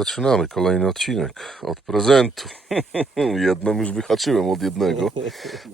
zaczynamy kolejny odcinek od prezentu. Jedną już wyhaczyłem od jednego,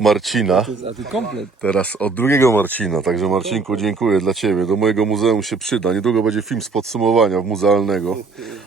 Marcina. A ty komplet. Teraz od drugiego Marcina, także Marcinku dziękuję dla Ciebie. Do mojego muzeum się przyda. Niedługo będzie film z podsumowania muzealnego,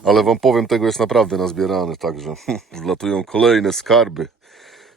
ale Wam powiem, tego jest naprawdę nazbierane, także wlatują kolejne skarby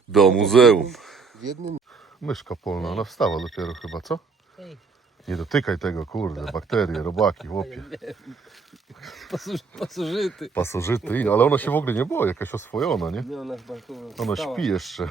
do muzeum. W jednym... Myszka polna, ona wstała dopiero chyba, co? Nie dotykaj tego, kurde, bakterie, robaki, chłopie. Pasożyty. Pasożyty, i- ale ona się w ogóle nie boi, jakaś oswojona, nie? Nie, ona chyba kurwa Ona wstała. śpi jeszcze.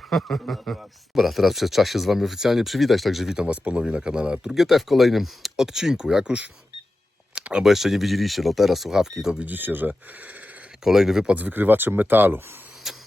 Dobra, teraz przed czas się z Wami oficjalnie przywitać, także witam Was ponownie na kanale Artur GT w kolejnym odcinku. Jak już, albo jeszcze nie widzieliście, no teraz słuchawki, to widzicie, że kolejny wypad z wykrywaczem metalu.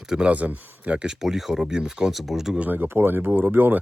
Tym razem jakieś policho robimy w końcu, bo już długo żadnego pola nie było robione.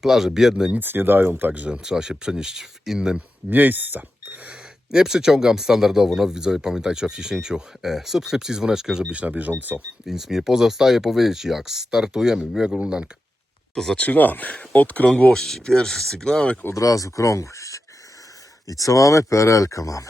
Plaże biedne, nic nie dają, także trzeba się przenieść w inne miejsca. Nie przeciągam standardowo. Nowi widzowie, pamiętajcie o wciśnięciu e, subskrypcji z dzwoneczkiem, żeby być na bieżąco. I nic mi nie pozostaje powiedzieć, jak startujemy. Miłego oglądanka. To zaczynamy od krągłości. Pierwszy sygnałek, od razu krągłość. I co mamy? PRL-ka mamy.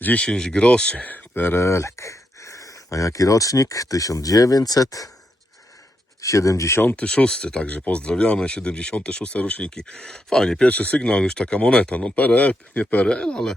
10 groszy PRL-ek. A jaki rocznik? 1976. Także pozdrawiamy 76 roczniki. Fajnie, pierwszy sygnał już taka moneta. No PRL, nie PRL, ale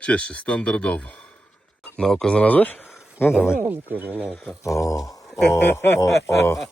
cieszy, standardowo. Na oko znalazłeś? No dawaj. No. O, o, o, o.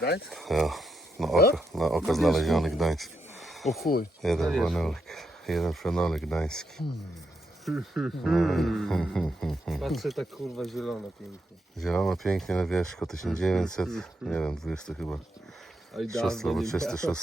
Daj? Ja, na oko, na oko znaleziony Gdańsk. O chuj. Jeden fenolek, jeden fenolek gdański. Patrzę tak kurwa zielono pięknie. Zielono pięknie na wierzchu, 1900, nie wiem, 20 chyba, A i 6 dawno albo nie 36.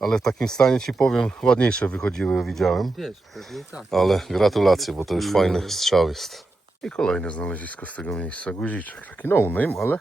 Ale w takim stanie ci powiem, ładniejsze wychodziły, widziałem. Wiesz, pewnie tak. Ale gratulacje, bo to już fajny strzał jest. I kolejne znalezisko z tego miejsca, guziczek. Taki no name, ale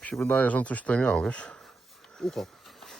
mi się wydaje, że on coś tutaj miał, wiesz? Ucho.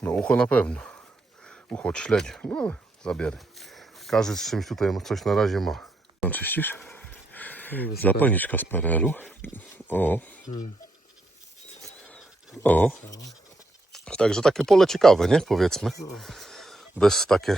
No ucho na pewno. Ucho od śledzie. No, zabierę. Każdy z czymś tutaj coś na razie ma. No, czyścisz? Zapalniczka z PRL-u. O. O. Także takie pole ciekawe, nie? Powiedzmy. Bez takie...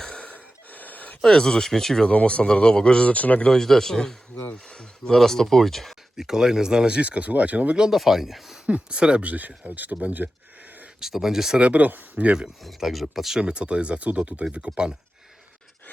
No jest dużo śmieci, wiadomo, standardowo. Gorzej zaczyna gnoić deszcz, nie? Zaraz. Zaraz to pójdzie. I kolejne znalezisko, słuchajcie, no wygląda fajnie. Hm, Srebrzy się, ale czy to będzie, czy to będzie srebro? Nie wiem. Także patrzymy, co to jest za cudo tutaj wykopane.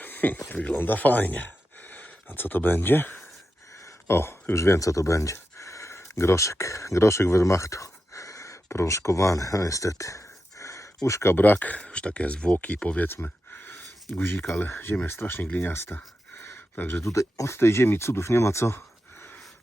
Wygląda fajnie. A co to będzie? O, już wiem, co to będzie. Groszek, groszek Wehrmachtu. Prążkowany, no niestety. Łóżka brak, już takie zwłoki powiedzmy. Guzik, ale ziemia strasznie gliniasta. Także tutaj od tej ziemi cudów nie ma co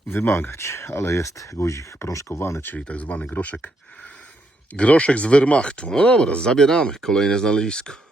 wymagać, ale jest guzik prążkowany, czyli tak zwany groszek. Groszek z Wehrmachtu. No dobra, zabieramy. Kolejne znalezisko.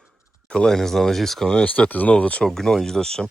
Kolejne znalezisko. No niestety znowu zaczęło gnoić deszczem.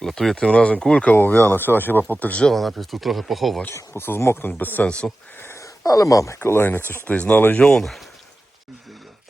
Latuje tym razem kulka łowiana. Trzeba się chyba pod te drzewa najpierw tu trochę pochować. Po co zmoknąć bez sensu. Ale mamy kolejne coś tutaj znalezione.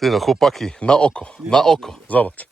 Ty no chłopaki, na oko, na oko. Zobacz.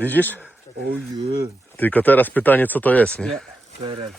Widzisz? Ojej. Tylko teraz pytanie, co to jest, nie? Teren.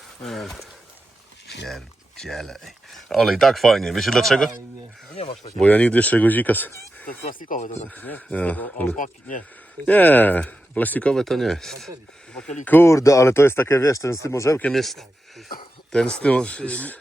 Pierdziele. Ale i tak fajnie. Wiecie dlaczego? Bo ja nigdy jeszcze guzika... z- To jest plastikowe to takie, nie? Z Ja, tego ale- nie. Nie, plastikowe to nie jest. Kurde, ale to jest takie, wiesz, ten z tym orzełkiem jest... Ten z tym...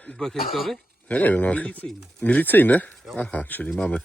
Bakelitowy? Ja nie wiem, no... Milicyjny. Milicyjny? Aha, czyli mamy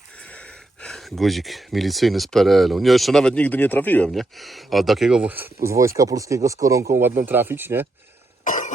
guzik milicyjny z PRL-u. Nie, jeszcze nawet nigdy nie trafiłem, nie? A takiego wo- z Wojska Polskiego z koronką ładną trafić, nie?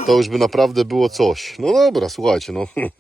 To już by naprawdę było coś. No dobra, słuchajcie, no.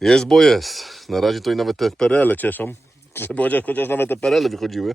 Jest, bo jest. Na razie to i nawet te PRL-e cieszą. Żeby chociaż, chociaż nawet te PRL-e wychodziły.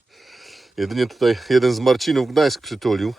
Jedynie tutaj jeden z Marcinów Gdańsk przytulił.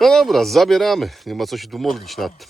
No dobra, zabieramy. Nie ma co się tu modlić nad tym.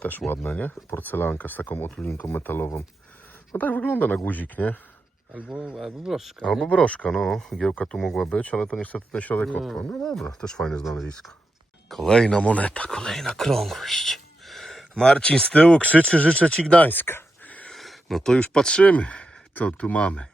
Też ładne, nie? Porcelanka z taką otulinką metalową. No tak wygląda na guzik, nie? Albo, albo broszka. Albo broszka, no. Giełka tu mogła być, ale to niestety ten środek odpadł. No dobra, też fajne znalezisko. Kolejna moneta, kolejna krągłość. Marcin z tyłu krzyczy, życzę Ci Gdańska. No to już patrzymy, co tu mamy.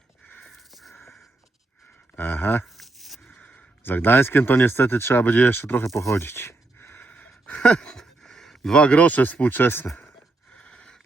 Aha. Za Gdańskiem to niestety trzeba będzie jeszcze trochę pochodzić. Dwa grosze współczesne.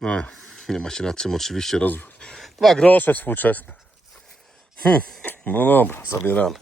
No, nie ma się nad czym oczywiście roz... Dwa grosze współczesne. Hm, no dobra, zabieramy.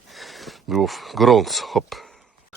Było gorąco, hop.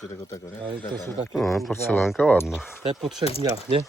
tego, tego, nie? Ale to są takie, No, porcelanka ładna. te po trzech dniach, nie?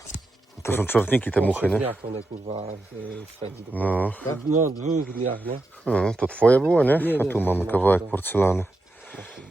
To są czorniki te muchy, nie? dniach one, kurwa, y, szwedzkie. No, No, dwóch dniach, nie? no, to twoje było, nie? Nie, A nie, tu mamy no, kawałek to- porcelany.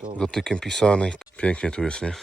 Dobra. Gotykiem pisany. Pięknie tu jest, nie?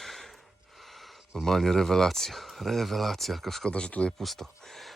Normalnie rewelacja. Rewelacja, tylko szkoda, że tutaj pusto.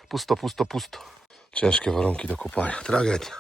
Pusto, pusto, pusto. Ciężkie warunki do kopania. Tragedia.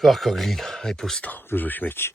Chłaka glina i pusto. Dużo śmieci.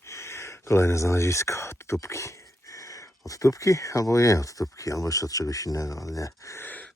Kolejne znalezisko. Od tubki. Od tubki? Albo nie od tubki, albo jeszcze od czegoś innego, ale nie.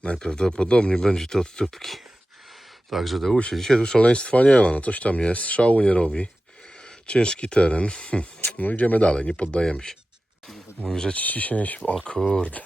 Najprawdopodobniej będzie to od tubki. Także Deusie, dzisiaj tu szaleństwa nie ma. No coś tam jest, szału nie robi. Ciężki teren. Hm. No idziemy dalej, nie poddajemy się. Mówi, że ci ciśnienie się... O kurde.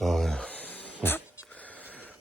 Ale...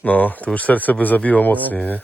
No, to już serce by zabiło mocniej, nie?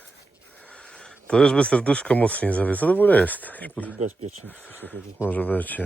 To już by serduszko mocniej zabiło. Co to w ogóle jest? Takiego. Może być,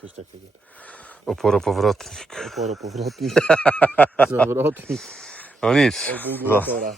coś takiego. Oporopowrotnik. Oporopowrotnik. Zawrotnik. No nic. Obudulatora.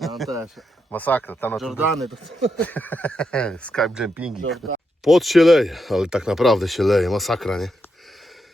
Tam też. Masakra, tam na Jordany to Skype jumpingi. Jordan. Pot się leje, ale tak naprawdę się leje, masakra, nie?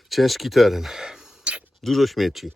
Ciężki teren, dużo śmieci,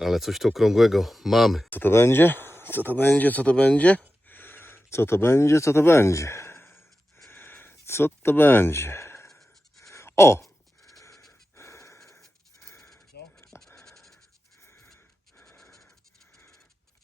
ale coś tu okrągłego mamy. Co to będzie? Co to będzie? Co to będzie? Co to będzie? Co to będzie? Co to będzie? O!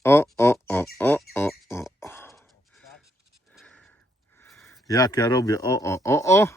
O, o, o, o, o, o. Jak ja robię o, o, o, o,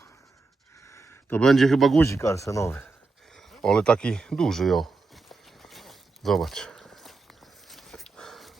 to będzie chyba guzik arsenowy. Ale taki duży, jo. Zobacz.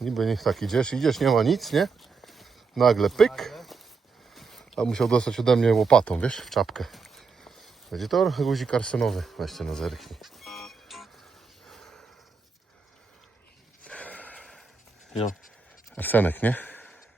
Niby niech tak idziesz, idziesz, nie ma nic, nie? Nagle pyk. A musiał dostać ode mnie łopatą, wiesz, w czapkę. Będzie to guzik arsenowy. Weźcie na zerknij. Jo. Arsenek, nie?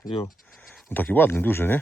Jo. No taki ładny, duży, nie?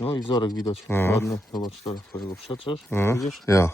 No i wzorek widać. Mhm. Ładny. Zobacz teraz, jak go przetrzesz. Mhm. Widzisz? Ja.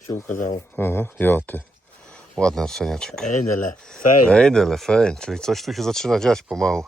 Się ukazało. Aha, jo, ty. Ładny arseniaczek. Enele. Fej. Ejdele, fein, czyli coś tu się zaczyna dziać pomału.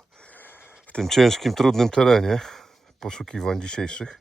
W tym ciężkim, trudnym terenie poszukiwań dzisiejszych.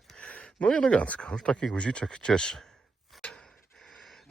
No i elegancko, już taki guziczek cieszy.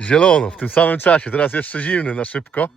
Zielono w tym samym czasie, teraz jeszcze zimny na szybko.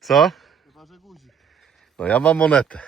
Co? No ja mam monetę.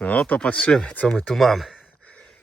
No to patrzymy, co my tu mamy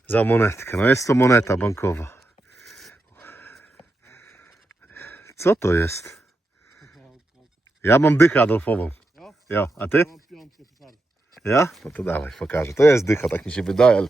za monetkę. No jest to moneta bankowa. Co to jest? Ja mam dychę Adolfową. Ja, a ty? Ja? No to dawaj, pokażę. To jest dycha, tak mi się wydaje, ale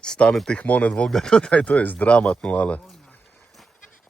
stany tych monet w ogóle tutaj to jest dramat, no ale...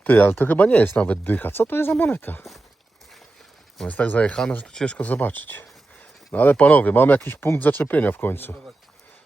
Ty, ale to chyba nie jest nawet dycha. Co to jest za moneta? No jest tak zajechana, że to ciężko zobaczyć. No ale panowie, mam jakiś punkt zaczepienia w końcu.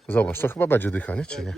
Zobacz, to chyba będzie dycha, nie? Czy nie?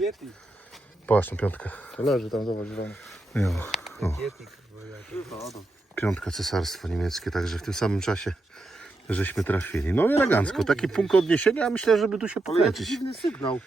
Patrz na piątkę. To leży tam, zobacz, zielony. Jo. Piątka cesarstwo niemieckie, także w tym samym czasie żeśmy trafili. No i elegancko, taki punkt odniesienia, myślę, żeby tu się pokręcić. dziwny sygnał.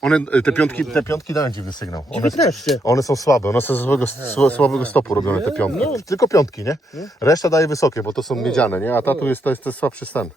One, te piątki, te piątki dają dziwny sygnał. One, Wreszcie. one są słabe, one są ze złego, sła- słabego stopu robione te piątki. Tylko piątki, nie? Reszta daje wysokie, bo to są miedziane, nie? A ta tu jest, to jest, jest słabszy stan.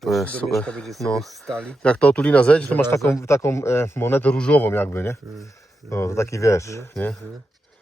To jest Do super. mieszka będzie sobie No. stali. Jak to otulina zejdzie, to masz taką, taką e, monetę różową jakby, nie? No, to taki wiesz, nie?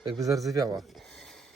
Jakby zardzewiała.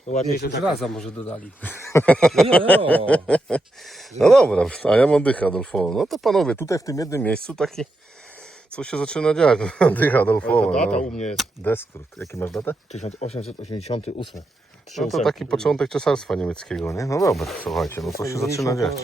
Ładniejsze Jeszcze tak. żelaza może dodali. No, no. No dobra, a ja mam dychę Adolfową. No to panowie, tutaj w tym jednym miejscu taki, co się zaczyna dziać? Dycha Adolfowa. Data No. u mnie jest Deskurt. Jaki masz datę? 1888. Trzy No to taki początek cesarstwa niemieckiego, nie? No dobra, słuchajcie, no coś się zaczyna dziać.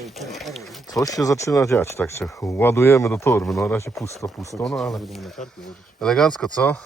Coś się zaczyna dziać, także ładujemy do torby. No na razie pusto, pusto, no ale na elegancko, co?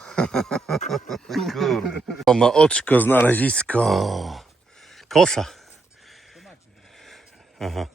Kurde. Na oczko znalezisko. Kosa. Aha.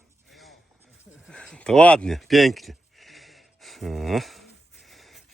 To ładnie, pięknie. Aha.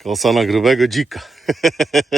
Kosa na grubego dzika.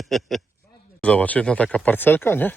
Zobacz, jedna taka parcelka, nie?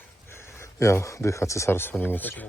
Ja, dycha cesarstwa niemieckiego.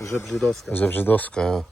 Żebrzydowska. Zewrzydowska. ja.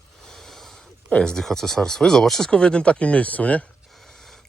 To jest dycha cesarstwa. I zobacz, wszystko w jednym takim miejscu, nie?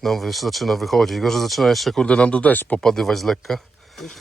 Nam wy, zaczyna wychodzić. Gorzej zaczyna jeszcze, kurde, nam do deszcz popadywać z lekka.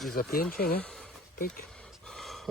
I zapięcie, nie? Pyk.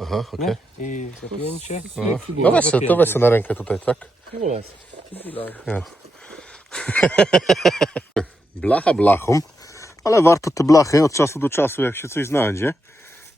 Aha, okej. Nie? I zapięcie. No, no figura weź se, to weź se na rękę tutaj, tak? Kulas. Figura. Blacha blachą, ale warto te blachy od czasu do czasu, jak się coś znajdzie,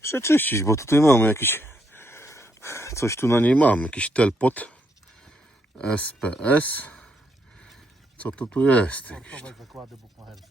przeczyścić, bo tutaj mamy jakiś coś tu na niej mam, jakiś telpot SPS. Co to tu jest? Jakieś zakłady bukmacherskie.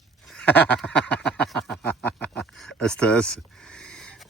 STS. -y.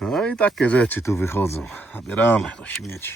No i takie rzeczy tu wychodzą. Zabieramy do śmieci.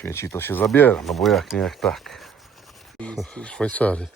Śmieci to się zabiera, no bo jak nie jak tak. Szwajcary.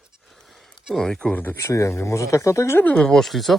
No i kurde, przyjemnie. Może tak na te grzyby by poszli, co?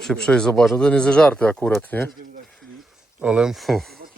Się przejść. To nie ze żarty akurat, nie? Ale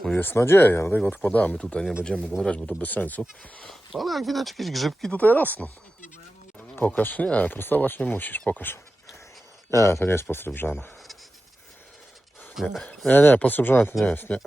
no jest nadzieja, dlatego odkładamy. Tutaj nie będziemy go brać, bo to bez sensu. Ale jak widać, jakieś grzybki tutaj rosną. Pokaż. Nie, prostować nie musisz. Pokaż. Nie, to nie jest posrebrzana. Nie, nie, nie, posrebrzana to nie jest, nie.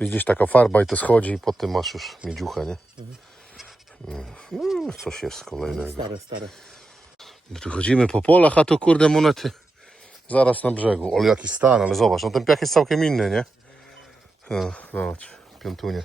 Widzisz taka farba i to schodzi i potem masz już miedziuchę, nie? No, coś jest kolejnego. Stare, stare. My tu chodzimy po polach, a to kurde monety zaraz na brzegu. Ale jaki stan, ale zobacz, no ten piach jest całkiem inny, nie? No, zobacz, piątunie.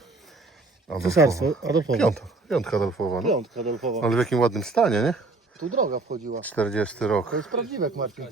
Cesarstwo, Adolfowa. Piąta, piątka Adolfowa, no. Piątka Adolfowa. Ale w jakim ładnym stanie, nie? Tu droga wchodziła. 40 rok. To jest prawdziwek, Marcin.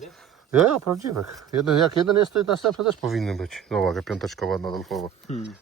Ja, ja, prawdziwek. Jeden, jak jeden jest, to i następny też powinny być. No uwaga, piąteczka ładna Adolfowa.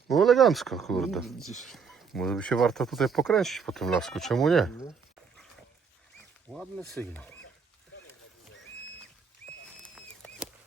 No elegancko, kurde. Może by się warto tutaj pokręcić po tym lasku, czemu nie? Ładny sygnał.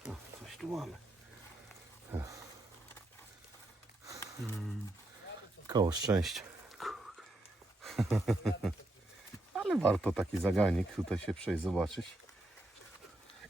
O, coś tu mamy. Koło szczęścia. Ale warto taki zaganik tutaj się przejść, zobaczyć.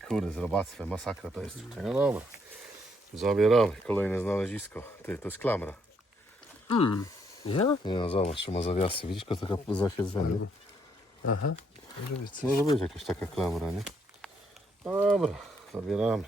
Kurde, z robactwem, masakra to jest tutaj. No dobra. Zabieramy kolejne znalezisko. Ty, to jest klamra. Ja? Nie no, zobacz, ma zawiasy. Widzisz, to taka zasiedzenie. Aha. Może być coś. Może być jakaś taka klamra, nie? Dobra, zabieramy.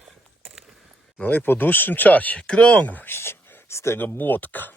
No i po dłuższym czasie krągłość z tego błotka.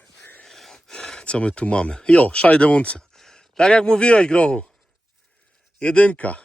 Co my tu mamy? Jo, szajdemunce. Tak jak mówiłeś, Grochu. Jedynka.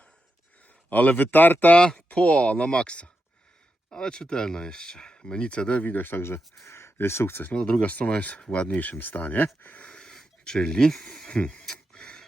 Ale wytarta po na maksa. Ale czytelna jeszcze. Menu CD widać, także sukces. No druga strona jest w ładniejszym stanie. Czyli hmm,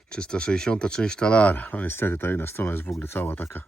360 część talara. No niestety ta jedna strona jest w ogóle cała taka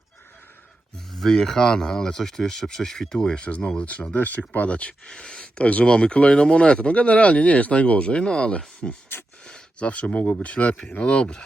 wyjechana, ale coś tu jeszcze prześwituje. Jeszcze znowu zaczyna deszczyk padać. Także mamy kolejną monetę. No generalnie nie jest najgorzej, no ale hmm, zawsze mogło być lepiej. No dobra.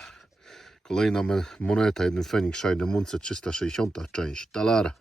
Kolejna moneta, jeden Fenix Munce 360 część talara.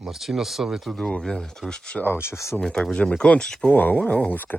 Marcinos sobie tu długo, wiemy, to już przy aucie w sumie tak będziemy kończyć połowę. O, łuskę.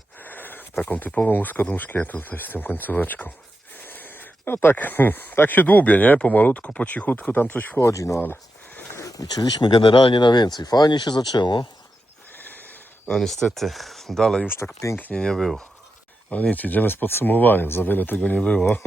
Taką typową łuskę do muszkietu tutaj z tą końcóweczką. No tak, hmm, tak się dłubię, nie? Pomalutku, po cichutku tam coś wchodzi, no ale liczyliśmy generalnie na więcej. Fajnie się zaczęło, a niestety dalej już tak pięknie nie było. A nic, idziemy z podsumowaniem, za wiele tego nie było.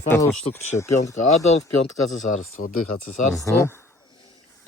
Stanął sztuk 3. Piątka Adolf, piątka cesarstwo. Dycha cesarstwo.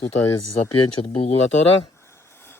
Tutaj jest za 5 od bulgulatora.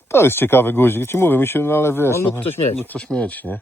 To jest ciekawy guzik, ci mówię, mi się, no ale wiesz... On no, coś mieć. lub coś mieć, nie?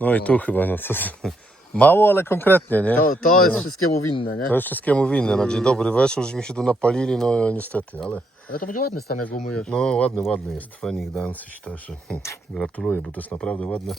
No i tu chyba, no co... Mało, ale konkretnie, nie? To, to jest wszystkiemu winne, nie? To jest wszystkiemu winne. Na dzień dobry weszło, żeśmy się tu napalili, no niestety, ale Ale to będzie ładny stan, jak go umyjesz. no ładny, ładny jest. Fenik Dancyś też. Gratuluję, bo to jest naprawdę ładne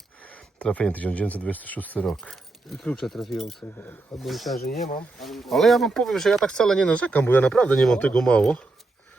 trafienie. 1926 rok. I klucze sobie. Albo myślałem, że nie mam. Ale ja wam powiem, że ja tak wcale nie narzekam, bo ja naprawdę nie mam tego mało.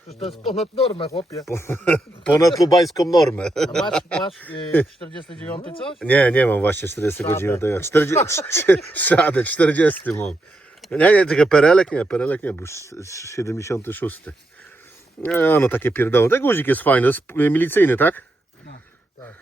Przecież to jest ponad normę, chłopie. Ponad lubańską normę. A masz, masz y, 49 coś? Nie, nie mam właśnie 49. 40, szadę, 40 mam. Nie, nie, tylko perelek nie, perelek nie, był sz- 76. Nie, no takie pierdoły. Ten guzik jest fajny, jest y, milicyjny, tak? Tak.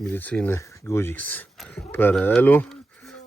Milicyjny guzik z PRL-u.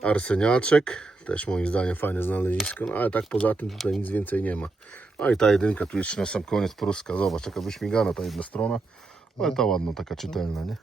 Arseniaczek. Też moim zdaniem fajne znalezisko. No ale tak poza tym tutaj nic więcej nie ma. No i ta jedynka tu jeszcze na sam koniec pruska. Zobacz, taka wyśmigana ta jedna strona. Ale ta ładna, taka czytelna, nie?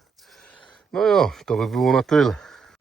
No jo, to by było na tyle.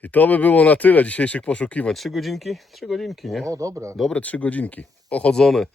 I to by było na tyle dzisiejszych poszukiwań. Trzy godzinki? Trzy godzinki, nie? O, dobra. Dobre trzy godzinki. Pochodzone.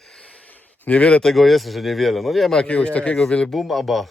Niewiele tego jest, że niewiele. No nie ma jakiegoś jest. takiego wiele bum, aba,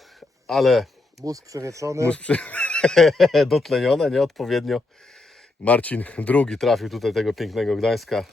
ale Mózg przewietrzony. mus przy... dotlenione, nie? Marcin drugi trafił tutaj tego pięknego Gdańska.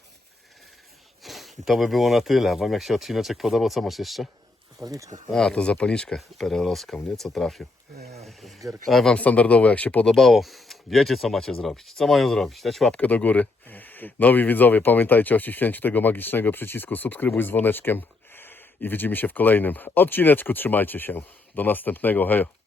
I to by było na tyle. Wam jak się odcineczek podobał, co masz jeszcze? Zapalniczka. A, to zapalniczkę perelowską, nie? Co trafił. Ale Wam standardowo, jak się podobało, wiecie co macie zrobić. Co mają zrobić? Dać łapkę do góry. Nowi widzowie, pamiętajcie o ściśnięciu tego magicznego przycisku subskrybuj z dzwoneczkiem. i widzimy się w kolejnym odcineczku. Trzymajcie się. Do następnego. Hejo.